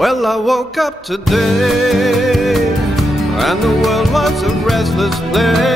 Well, I woke up today and the world was a restless place.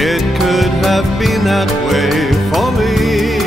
It could have been that way for me.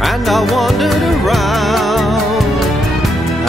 And I wandered around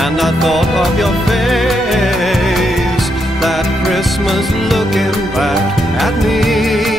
and I thought of your face that Christmas looking back at me.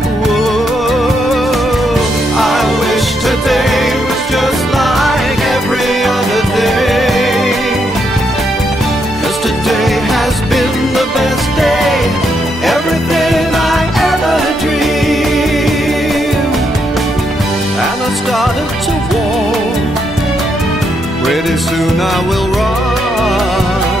Soon I will run,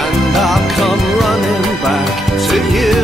and I'll come running back to you.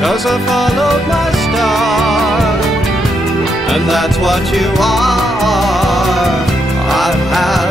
Cause I followed my star, and that's what you are. I've had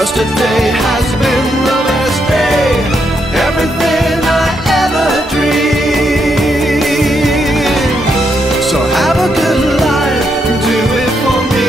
Today has been the best day, everything I ever dreamed. So have a good life, do it for me,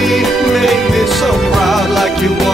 make me so proud like you want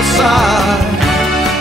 other side.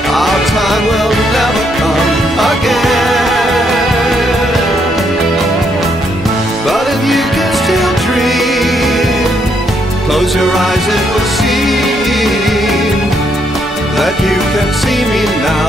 Our time will never come again. But if you can still dream, close your eyes, it will seem that you can see me now